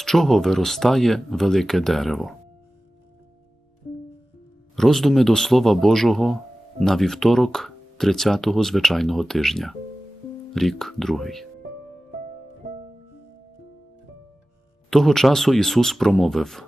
З чого виростає велике дерево? Роздуми до Слова Божого на вівторок 30-го звичайного тижня, рік другий. Того часу Ісус промовив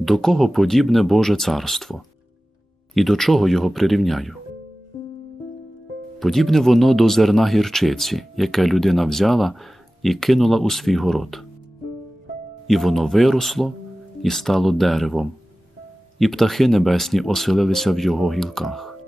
До кого подібне Боже царство? І до чого його прирівняю? Подібне воно до зерна гірчиці, яке людина взяла і кинула у свій город. І воно виросло і стало деревом, і птахи небесні оселилися в його гілках.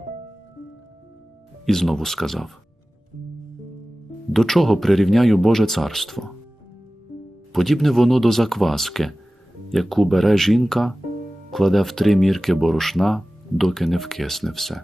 І знову сказав: До чого прирівняю Боже царство? Подібне воно до закваски, яку бере жінка, кладе в три мірки борошна, доки не вкисне все.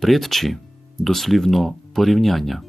Притчі, дослівно порівняння,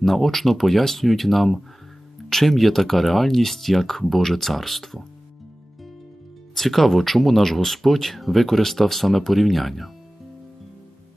наочно пояснюють нам, чим є така реальність, як Боже Царство. Цікаво, чому наш Господь використав саме порівняння.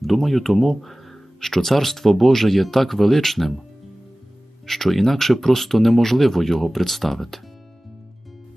Думаю, тому, що Царство Боже є так величним, що інакше просто неможливо його представити.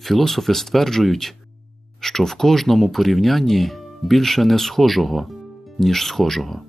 Філософи стверджують, що в кожному порівнянні більше не схожого, ніж схожого.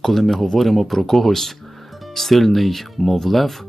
Коли ми говоримо про когось сильний, мов лев,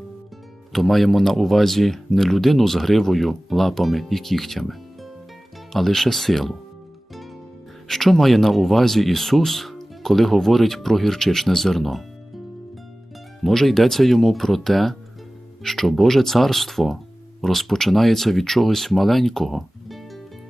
то маємо на увазі не людину з гривою, лапами і кігтями, а лише силу. Що має на увазі Ісус, коли говорить про гірчичне зерно? Може, йдеться йому про те, що Боже Царство розпочинається від чогось маленького,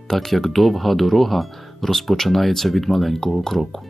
так як довга дорога розпочинається від маленького кроку.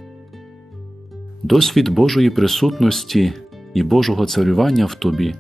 Досвід Божої присутності і Божого царювання в тобі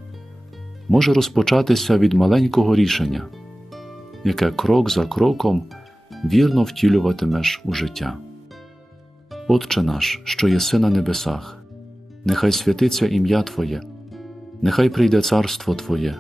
може розпочатися від маленького рішення, яке крок за кроком вірно втілюватимеш у життя. Отче наш, що єси на небесах, нехай святиться ім'я Твоє, нехай прийде царство Твоє,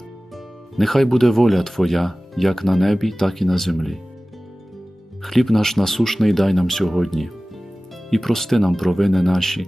нехай буде воля Твоя, як на небі, так і на землі. Хліб наш насушний дай нам сьогодні, і прости нам провини наші,